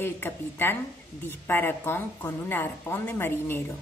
El capitán dispara con con un arpón de marinero.